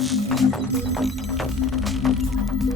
Thank you.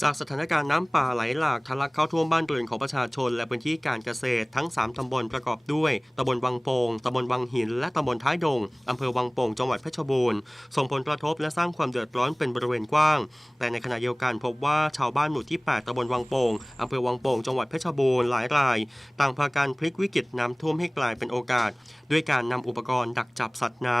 จากสถานการณ์น้ำป่าไหลหลากทะลักเข้าท่วมบ้านเรือนของประชาชน และพื้นที่การเกษตรทั้ง 3 ตำบลประกอบด้วย ตำบลวังโปงตำบลวังหิน และตำบลท้ายดง อำเภอวังโป่งจังหวัดเพชรบูรณ์ ส่งผลกระทบและสร้างความเดือดร้อนเป็นบริเวณกว้าง แต่ในขณะเดียวกันพบว่าชาวบ้านหมู่ที่ 8 ตำบลวังโป่งอำเภอวังโป่งจังหวัดเพชรบูรณ์หลายราย ต่างพากันพลิกวิกฤตน้ำท่วมให้กลายเป็นโอกาส ด้วยการนำอุปกรณ์ดักจับสัตว์น้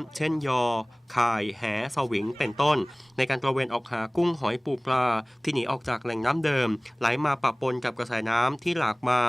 ำเช่นยอข่ายแหสวิงเป็นต้น ในการตระเวนออกหากุ้งหอยปูปลาที่หนีออกจากแหล่งน้ำเดิม ไหลมาปะปนกับกระแสน้ำที่หลากมา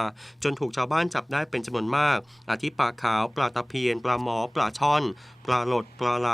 จนถูกชาวบ้านจับได้เป็นจำนวนมาก อาทิปลาขาวปลาตะเพียน ปลาหมอ ปลาช่อน ปลาหลด ปลาไหล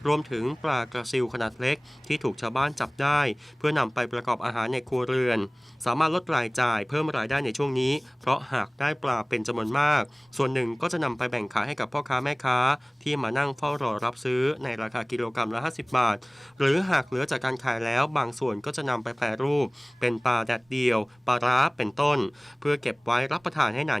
รวมถึงปลากระซิวขนาดเล็ก ที่ถูกชาวบ้านจับได้ เพื่อนำไปประกอบอาหารในครัวเรือน สามารถลดรายจ่ายเพิ่มรายได้ในช่วงนี้ เพราะหากได้ปลาเป็นจำนวนมาก ส่วนหนึ่งก็จะนำไปแบ่งขายให้กับพ่อค้าแม่ค้า ที่มานั่งเฝ้ารอรับซื้อในราคากิโลกรัมละ 50 บาท หรือหากเหลือจากการขายแล้วบางส่วนก็จะนำไปแปรรูปเป็นปลาแดดเดียว ปลาร้าเป็นต้น เพื่อเก็บไว้รับประทานให้นาน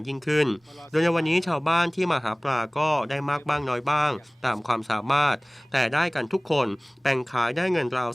ยิ่งขึ้น โดยในวันนี้ชาวบ้านที่มาหาปลาก็ได้มากบ้างน้อยบ้าง ตามความสามารถ แต่ได้กันทุกคนแบ่งขายได้เงินราว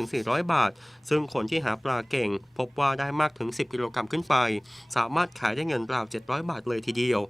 300-400 บาท ซึ่งคนที่หาปลาเก่ง พบว่าได้มากถึง 10 กิโลกรัมขึ้นไป สามารถขายได้เงินราว 700 บาทเลยทีเดียว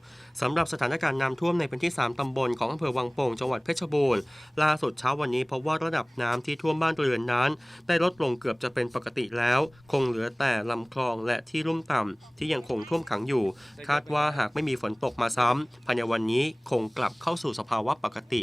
สำหรับสถานการณ์น้ำท่วมในพื้นที่ 3 ตำบลของอำเภอวังโป่งจังหวัดเพชรบูรณ์ล่าสุดเช้าวันนี้พบว่าระดับน้ำที่ท่วมบ้านเรือนนั้น ได้ลดลงเกือบจะเป็นปกติแล้วแล้ว คงเหลือแต่ลำคลองและที่ลุ่มต่ำที่ยังคงท่วมขังอยู่ คาดว่าหากไม่มีฝนตกมาซ้ำภายในวันนี้คงกลับเข้าสู่สภาวะปกติ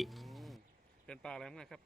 เป็นปลาอะไรบ้ครับ